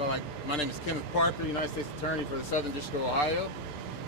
I like, my name is Kenneth Parker, United States Attorney for the Southern District of Ohio.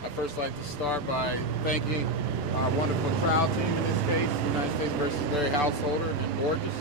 I'd first like to start by thanking our wonderful trial team in this case, United States versus Larry Householder and Borges.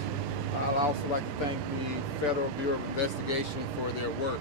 I'd also like to thank the Federal Bureau of Investigation for their work.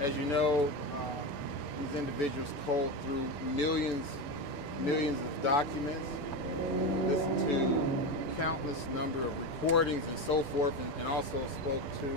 As you know, uh, these individuals culled through millions, millions of documents, listened to countless number of recordings and so forth, and, and also spoke to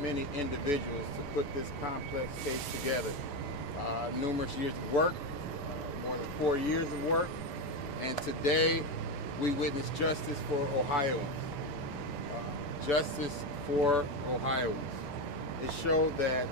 many individuals to put this complex case together. Uh, numerous years of work, more than four years of work, and today we witness justice for Ohioans. Uh, justice for Ohioans. It showed that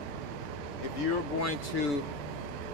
if you're going to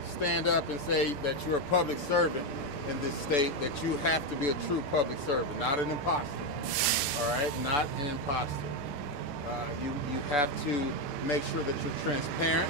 stand up and say that you're a public servant in this state, that you have to be a true public servant, not an imposter. All right, not an imposter. Uh, you you have to make sure that you're transparent.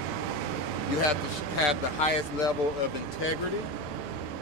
You have to have the highest level of integrity,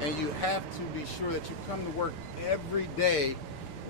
and you have to be sure that you come to work every day,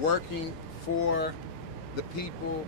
working for the people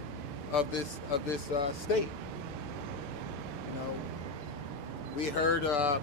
of this of this uh, state. You know, we heard uh,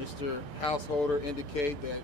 Mr. Householder indicate that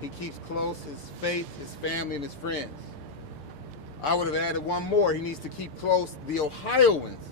he keeps close his faith, his family, and his friends. I would have added one more. He needs to keep close the Ohioans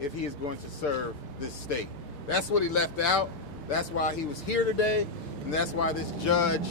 if he is going to serve this state. That's what he left out. That's why he was here today, and that's why this judge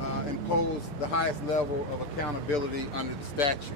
uh, imposed the highest level of accountability under the statute.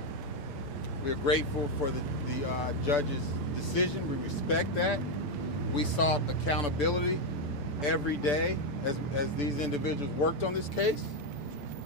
We're grateful for the, the uh, judge's decision. We respect that. We sought accountability every day as, as these individuals worked on this case.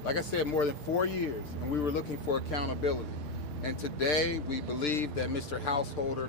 Like I said, more than four years, and we were looking for accountability. And today we believe that Mr. Householder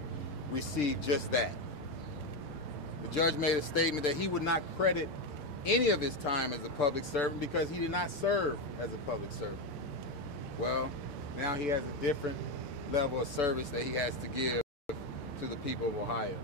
received just that. The judge made a statement that he would not credit any of his time as a public servant because he did not serve as a public servant. Well, now he has a different level of service that he has to give to the people of Ohio.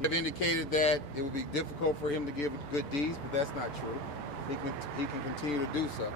They've indicated that it would be difficult for him to give good deeds, but that's not true. He can, he can continue to do so.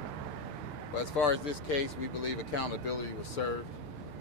But as far as this case, we believe accountability was served,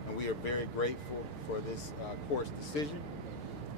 and we are very grateful for this uh, court's decision.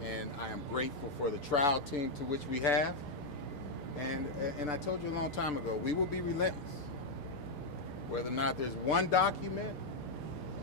And I am grateful for the trial team to which we have. And, and I told you a long time ago, we will be relentless. Whether or not there's one document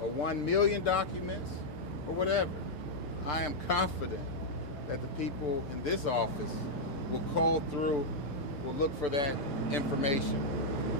or one million documents or whatever, I am confident that the people in this office will call through, will look for that information,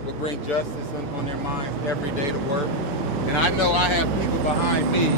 will bring justice on, on their minds every day to work. And I know I have people behind me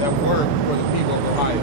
that work for the people of Ohio,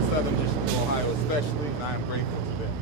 the Southern District of Ohio especially, and I am grateful to them.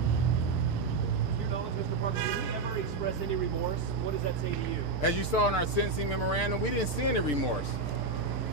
To your knowledge, Mr. Parker, did he ever express any remorse? What does that say to you? As you saw in our sentencing memorandum, we didn't see any remorse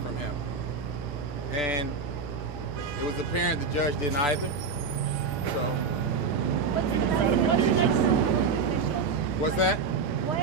from him. And it was apparent the judge didn't either. So, What's the message, what should I send to officials? What's that? What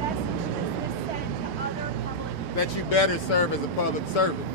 message does this send to other public? That you better serve as a public servant.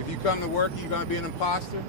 If you come to work, you're going to be an imposter.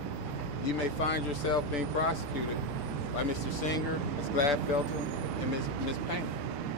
You may find yourself being prosecuted by Mr. Singer, Ms. Glatfelter, and Ms. Ms. Payne.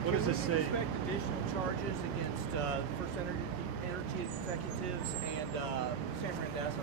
What does this Can we say? expect additional charges against uh, First Energy, Energy executives and uh, Sam Randazzo?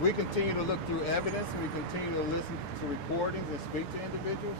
We continue to look through evidence and we continue to listen to recordings and speak to individuals.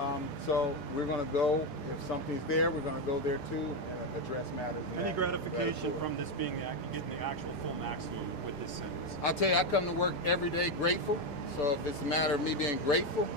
Um, so we're going to go, if something's there, we're going to go there too and address matters. Any gratification from this being the, act- getting the actual full maximum with this sentence? I'll tell you, I come to work every day grateful. So if it's a matter of me being grateful,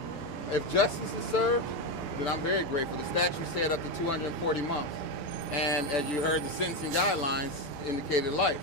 if justice is served, then I'm very grateful. The statute said up to 240 months. And as you heard, the sentencing guidelines indicated life.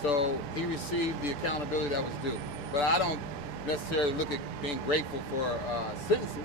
So he received the accountability that was due. But I don't necessarily look at being grateful for uh, sentences,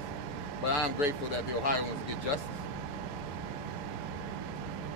but I'm grateful that the Ohioans get justice.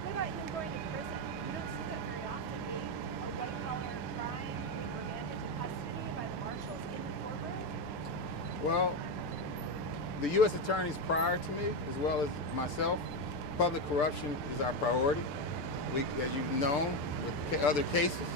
What about him going to prison? You don't see that very often. A white collar crime, being remanded to custody by the marshals in the courtroom. Well, the U.S. attorneys prior to me, as well as myself, public corruption is our priority. We, as you've known, with other cases,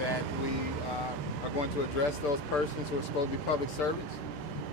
that we uh, are going to address those persons who are supposed to be public servants.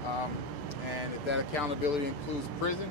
Um, and if that accountability includes prison,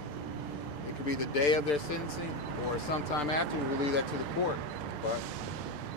it could be the day of their sentencing or sometime after. We leave that to the court. But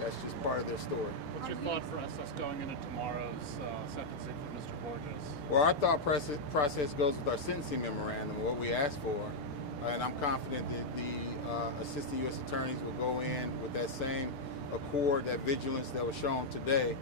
that's just part of their story. What's your thought process going into tomorrow's uh, sentencing for Mr. Borges? Well, our thought process, process goes with our sentencing memorandum, what we asked for, and I'm confident that the uh, assistant U.S. attorneys will go in with that same accord, that vigilance that was shown today,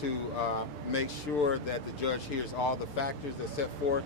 to uh, make sure that the judge hears all the factors that set forth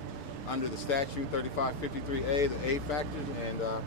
under the statute 3553A, the A factors, and uh,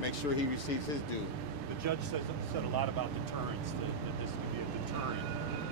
make sure he receives his due. The judge says, said a lot about deterrence, that, that this could be a deterrent.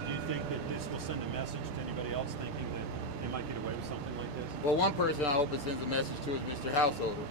Do you think that this will send a message to anybody else thinking that they might get away with something like this? Well, one person I hope it sends a message to is Mr. Householder.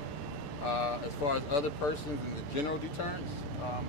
Uh, as far as other persons and the general deterrence, um,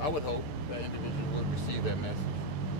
I would hope that individual would receive that message.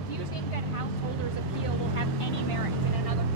Do you think that Householder's appeal will have any merit in another court?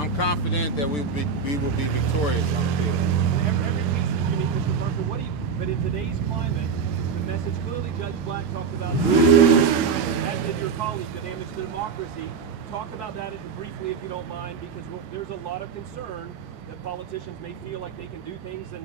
I'm confident that we will be, we will be victorious on the field. Every, case is unique, Mr. Parker. What do you, but in today's climate, the message clearly Judge Black talked about, as did your colleague, the damage to democracy. Talk about that briefly, if you don't mind, because there's a lot of concern that politicians may feel like they can do things and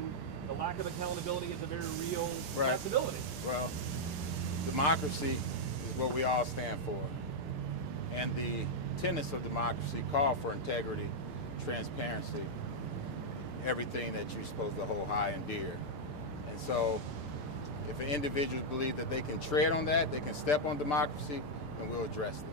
the lack of accountability is a very real Right. possibility. Well, democracy is what we all stand for. And the tenets of democracy call for integrity, transparency, everything that you're supposed to hold high and dear. And so, if an individual believes that they can tread on that, they can step on democracy, then we'll address it.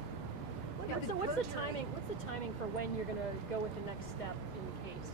What- So what's the timing, what's the timing for when you're gonna go with the next step in the case?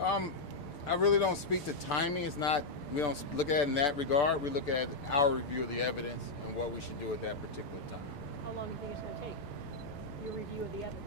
Um, I really don't speak to timing. It's not, we don't look at it in that regard. We look at our review of the evidence and what we should do at that particular time. How long do you think it's gonna take? Your review of the evidence?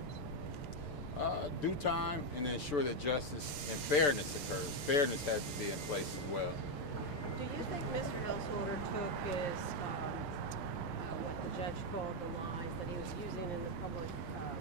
uh, due time and ensure that justice and fairness occurs. Fairness has to be in place as well. Do you think Mr. Householder took his, um, uh, what the judge called the lies that he was using in the public uh,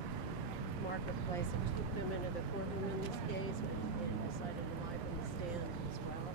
marketplace and took them into the courtroom in this case and, and decided to lie from the stand as well?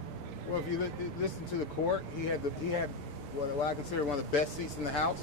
Well, if you li- listen to the court, he had the, he had what, what I consider one of the best seats in the House.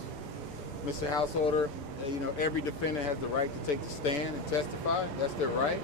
Mr. Householder, you know, every defendant has the right to take the stand and testify. That's their right.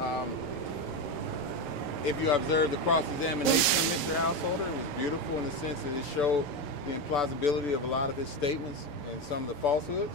Um, if you observe the cross-examination of Mr. Householder, it was beautiful in the sense that it showed the implausibility of a lot of his statements and some of the falsehoods.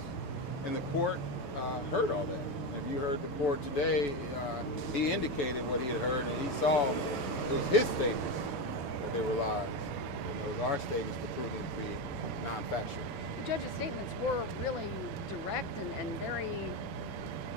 And the court uh, heard all that. If you heard the court today, uh, he indicated what he had heard and he saw it was his statements that they were lies. It was our statements to prove them to be non-factual. Judge's statements were really direct and, and very,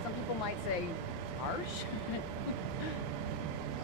some people might say, harsh.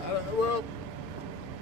I well,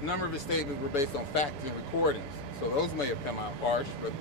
a number of his statements were based on facts and recordings, so those may have come out harsh, but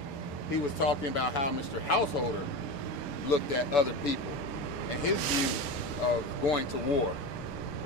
he was talking about how Mr. Householder looked at other people and his view of going to war,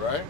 right?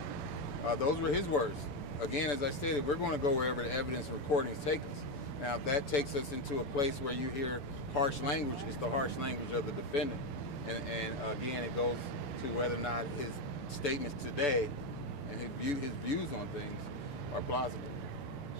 Uh, those were his words. Again, as I stated, we're going to go wherever the evidence recordings take us. Now, that takes us into a place where you hear harsh language, it's the harsh language of the defendant. And, and again, it goes to whether or not his statements today and his, view, his views on things are plausible.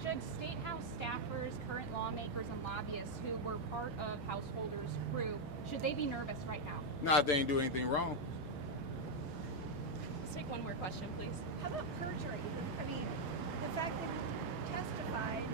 Should State House staffers, current lawmakers, and lobbyists who were part of Householder's crew, should they be nervous right now? Not if they ain't do anything wrong. Let's take one more question, please. How about perjury? I mean, the fact that he testified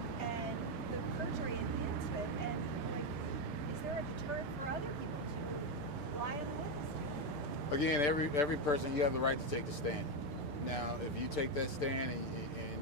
it, and like, is there a deterrent for other people to lie on the witness stand? Again, every every person you have the right to take the stand. Now, if you take that stand and, and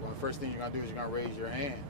well, the first thing you're gonna do is you're gonna raise your hand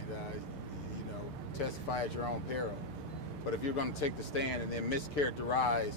and uh, you know testify at your own peril. But if you're gonna take the stand and then mischaracterize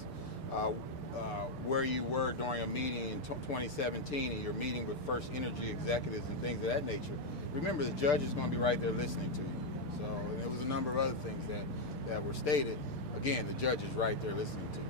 uh, uh, where you were during a meeting in 2017 and you're meeting with First Energy executives and things of that nature, remember the judge is gonna be right there listening to you. So and there was a number of other things that that were stated. Again, the judge is right there listening to you.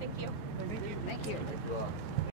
Thank you. Thank you. Thank you all.